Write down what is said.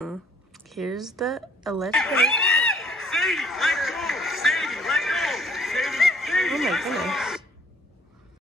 Mm, here's the electric.